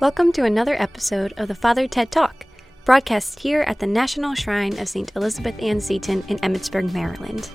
Welcome to another episode of the Father Ted Talk, broadcast here at the National Shrine of St. Elizabeth Ann Seton in Emmitsburg, Maryland.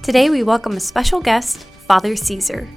Today we welcome a special guest, Father Caesar.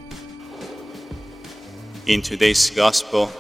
In today's gospel,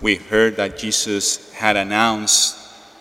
we heard that Jesus had announced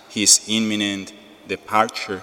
his imminent departure.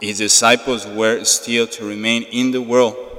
His disciples were still to remain in the world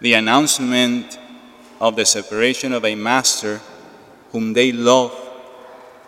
the announcement of the separation of a master whom they loved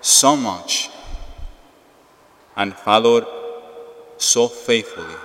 so much and followed so faithfully.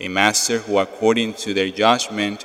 A master who, according to their judgment,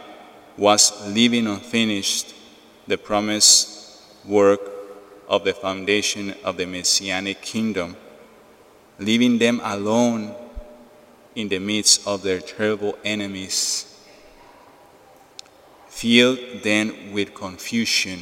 was leaving unfinished the promised work of the foundation of the Messianic kingdom, leaving them alone in the midst of their terrible enemies filled then with confusion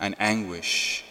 and anguish.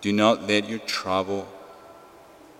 Do not let your trouble,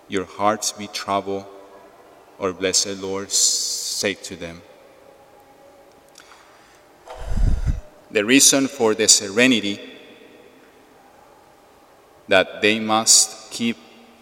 your hearts be troubled, or blessed Lord say to them. The reason for the serenity that they must keep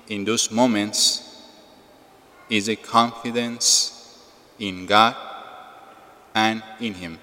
in those moments is a confidence in God and in Him.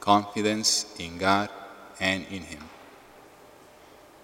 Confidence in God and in Him.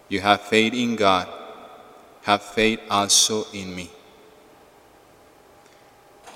You have faith in God, have faith also in me.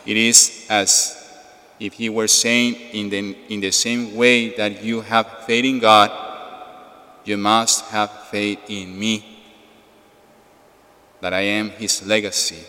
It is as if He were saying, in the, in the same way that you have faith in God, you must have faith in me, that I am His legacy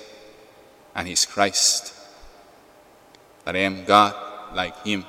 and His Christ that I am God like Him.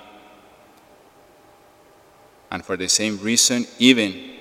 And for the same reason, even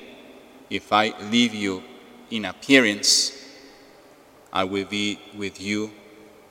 if I leave you in appearance, I will be with you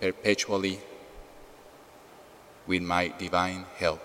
perpetually with my divine help.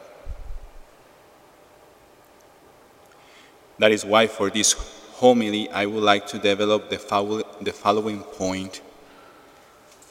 That is why, for this homily, I would like to develop the, following point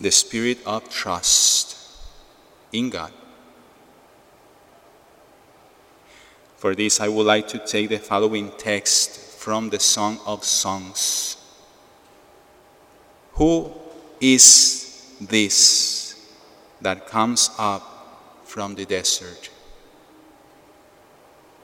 the spirit of trust in God. For this, I would like to take the following text from the Song of Songs. Who is this that comes up from the desert,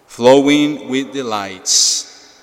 flowing with delights,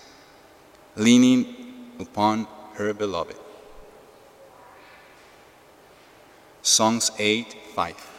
leaning upon her beloved? Songs 8 5.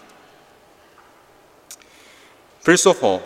First of all,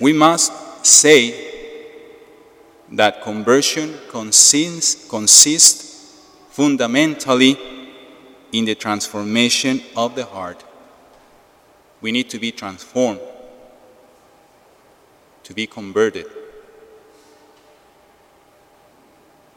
we must say that conversion consists, consists fundamentally in the transformation of the heart. We need to be transformed, to be converted.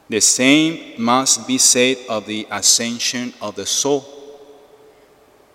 The same must be said of the ascension of the soul.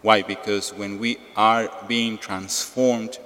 Why? Because when we are being transformed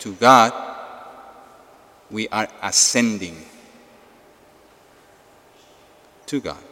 to God, we are ascending to God.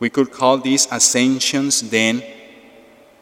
We could call these ascensions then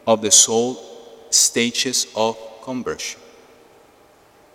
of the soul stages of conversion.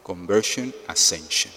Conversion, ascension.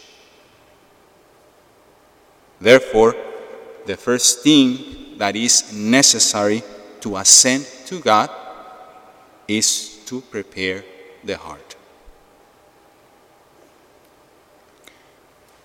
Therefore, the first thing that is necessary to ascend to God is to prepare the heart.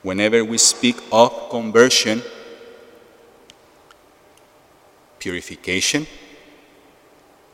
Whenever we speak of conversion, purification,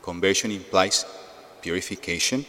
conversion implies purification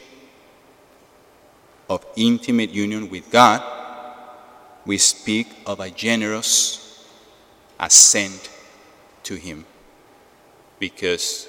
of intimate union with God, we speak of a generous ascent to Him. Because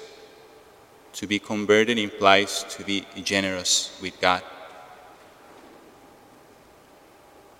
to be converted implies to be generous with God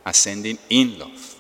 ascending in love.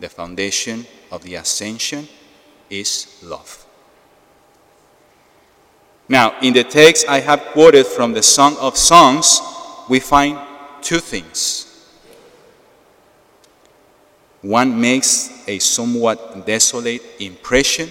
The foundation of the ascension is love. Now, in the text I have quoted from the Song of Songs, we find two things. One makes a somewhat desolate impression,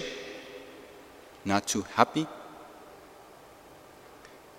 not too happy.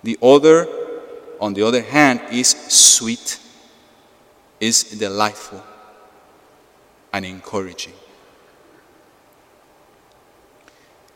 The other, on the other hand, is sweet, is delightful, and encouraging.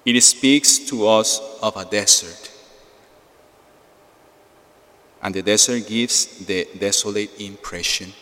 It speaks to us of a desert. And the desert gives the desolate impression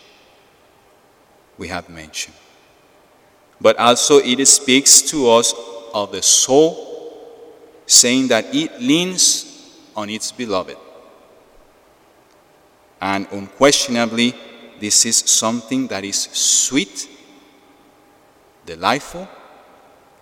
we have mentioned. But also, it speaks to us of the soul, saying that it leans on its beloved. And unquestionably, this is something that is sweet, delightful,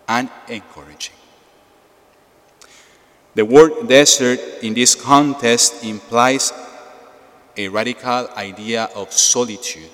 and encouraging. The word desert in this context implies a radical idea of solitude,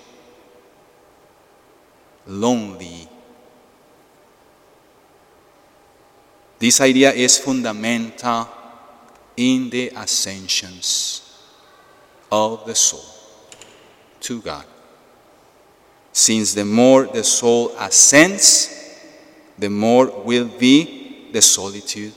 lonely. This idea is fundamental in the ascensions of the soul to God. Since the more the soul ascends, the more will be the solitude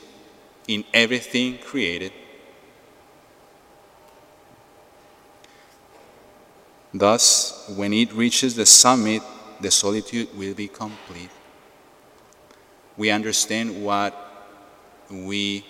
in everything created. Thus, when it reaches the summit, the solitude will be complete. We understand what we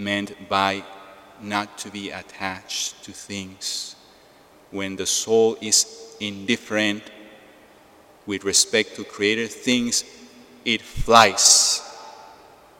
meant by not to be attached to things. When the soul is indifferent with respect to created things, it flies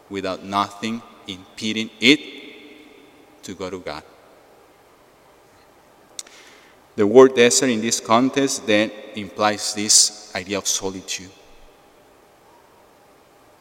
without nothing impeding it to go to God. The word desert in this context then implies this idea of solitude.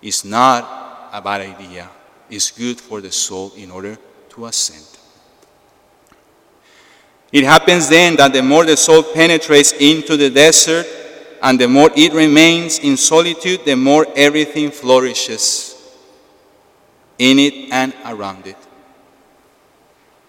It's not a bad idea, it's good for the soul in order to ascend. It happens then that the more the soul penetrates into the desert and the more it remains in solitude, the more everything flourishes in it and around it.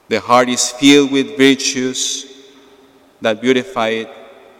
The heart is filled with virtues that beautify it.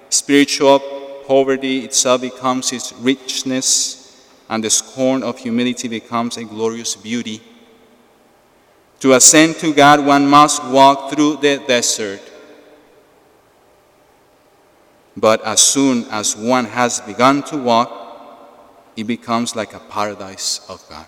Spiritual poverty itself becomes its richness, and the scorn of humility becomes a glorious beauty. To ascend to God, one must walk through the desert. But as soon as one has begun to walk, it becomes like a paradise of God.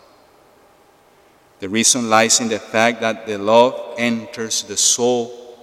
The reason lies in the fact that the love enters the soul,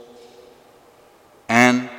and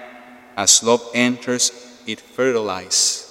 as love enters, it fertilizes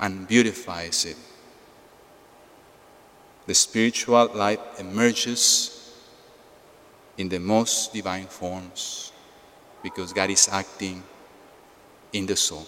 and beautifies it. The spiritual life emerges in the most divine forms because God is acting in the soul,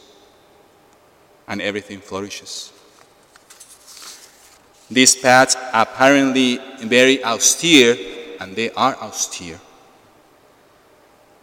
and everything flourishes. These paths are apparently very austere, and they are austere,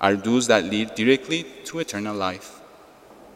are those that lead directly to eternal life,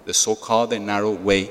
the so called narrow way,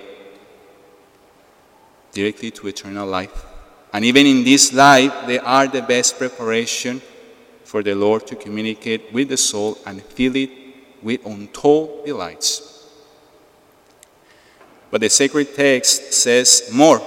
directly to eternal life. And even in this life, they are the best preparation for the Lord to communicate with the soul and fill it with untold delights. But the sacred text says more.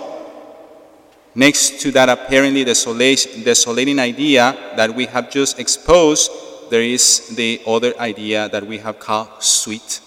Next to that apparently desolating idea that we have just exposed, there is the other idea that we have called sweet,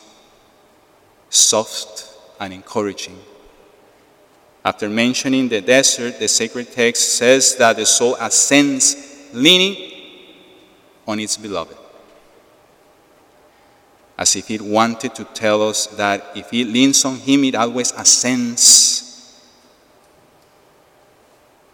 soft, and encouraging. After mentioning the desert, the sacred text says that the soul ascends leaning on its beloved. As if it wanted to tell us that if it leans on him, it always ascends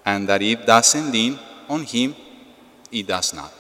and that if doesn't lean on him, it does not.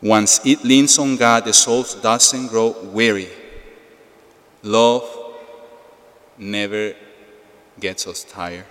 Once it leans on God, the soul doesn't grow weary. Love never gets us tired.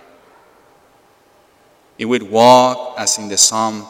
It would walk as in the psalm,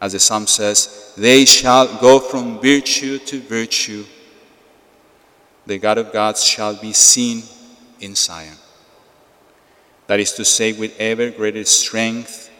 as the psalm says, they shall go from virtue to virtue. The God of gods shall be seen in Zion. That is to say, with ever greater strength,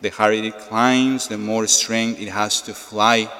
the higher it climbs, the more strength it has to fly.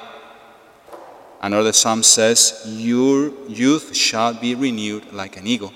Another psalm says, Your youth shall be renewed like an eagle.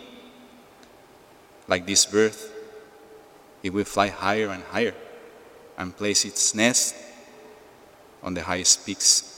Like this bird, it will fly higher and higher. and place its nest on the highest peaks.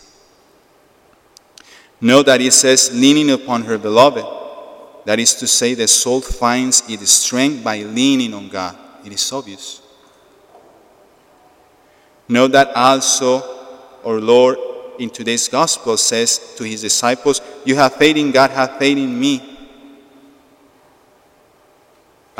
Note that it says, leaning upon her beloved. That is to say, the soul finds its strength by leaning on God. It is obvious. Note that also our Lord in today's gospel says to his disciples, You have faith in God, have faith in me.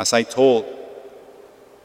As I told,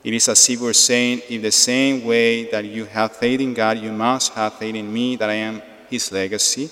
it is as if we're saying, in the same way that you have faith in God, you must have faith in me, that I am his legacy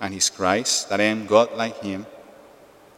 and his Christ, that I am God like him.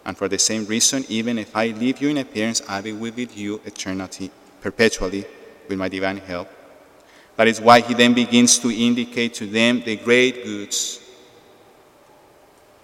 And for the same reason, even if I leave you in appearance, I will be with you eternity, perpetually, with my divine help. That is why he then begins to indicate to them the great goods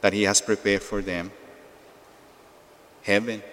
that he has prepared for them heaven.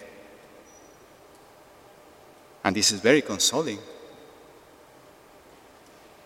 And this is very consoling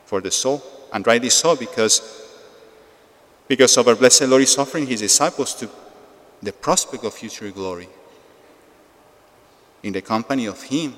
for the soul, and rightly so, because, because of our blessed Lord is offering his disciples to the prospect of future glory in the company of him,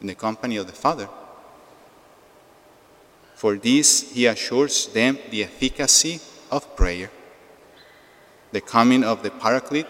in the company of the Father. For this, he assures them the efficacy of prayer, the coming of the Paraclete,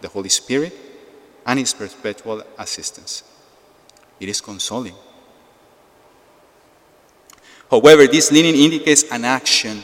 the Holy Spirit, and his perpetual assistance. It is consoling. However, this leaning indicates an action.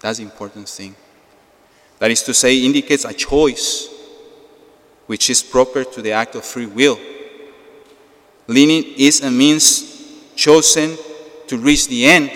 That's the important thing. That is to say, indicates a choice, which is proper to the act of free will. Leaning is a means chosen to reach the end,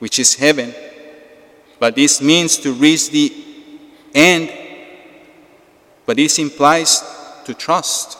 which is heaven. But this means to reach the end, but this implies to trust.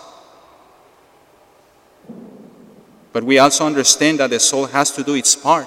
But we also understand that the soul has to do its part,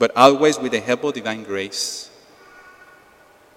but always with the help of divine grace.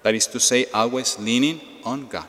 That is to say, always leaning on God.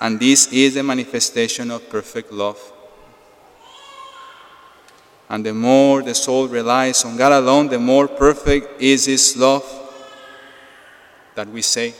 And this is the manifestation of perfect love and the more the soul relies on God alone, the more perfect is His love that we say.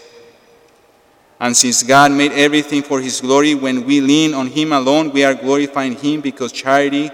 And since God made everything for His glory, when we lean on Him alone, we are glorifying Him because charity,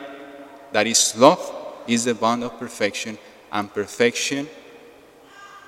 that is love, is the bond of perfection. And perfection,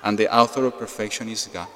and the author of perfection is God.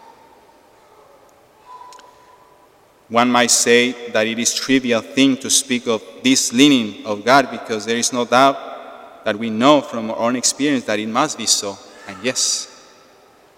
One might say that it is trivial thing to speak of this leaning of God because there is no doubt that we know from our own experience that it must be so. And yes.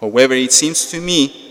However, it seems to me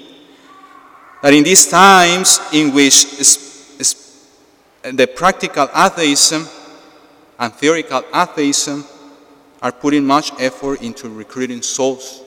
that in these times in which the practical atheism and theoretical atheism are putting much effort into recruiting souls,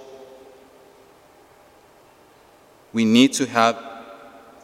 we need to have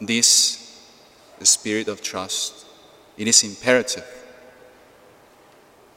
this spirit of trust. It is imperative.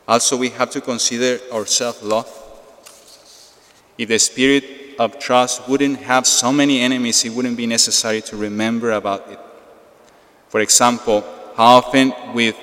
Also, we have to consider our self love. If the spirit of trust wouldn't have so many enemies, it wouldn't be necessary to remember about it. For example, how often, with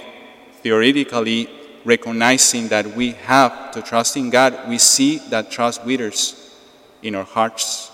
theoretically recognizing that we have to trust in God, we see that trust withers in our hearts.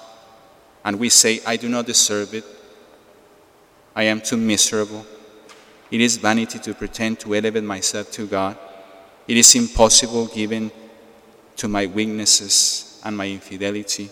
And we say, I do not deserve it. I am too miserable. It is vanity to pretend to elevate myself to God. It is impossible given to my weaknesses and my infidelity.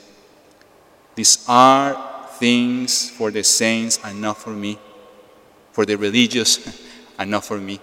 These are things for the saints and not for me, for the religious and not for me.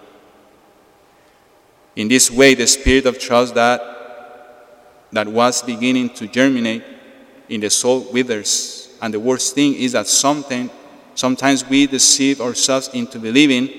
In this way, the spirit of trust that, that was beginning to germinate in the soul withers. And the worst thing is that something Sometimes we deceive ourselves into believing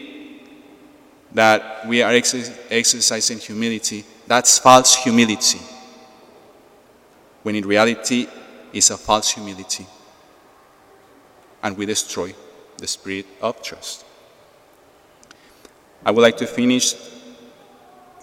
that we are exercising humility. That's false humility. When in reality, it's a false humility. And we destroy the spirit of trust. I would like to finish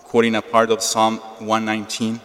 quoting a part of Psalm 119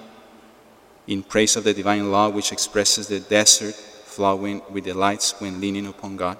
in praise of the divine law, which expresses the desert flowing with delights when leaning upon God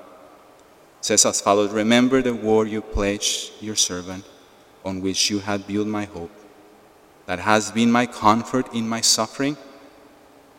says as follows Remember the word you pledged your servant, on which you had built my hope, that has been my comfort in my suffering,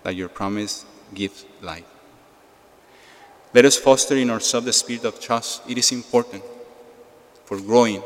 that your promise gives life. Let us foster in ourselves the spirit of trust. It is important for growing,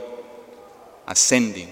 ascending.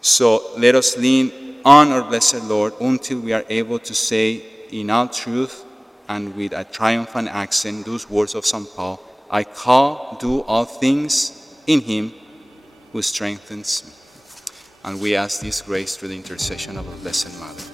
So let us lean on our blessed Lord until we are able to say in all truth and with a triumphant accent those words of St. Paul I call, do all things in him who strengthens me. And we ask this grace through the intercession of our Blessed Mother.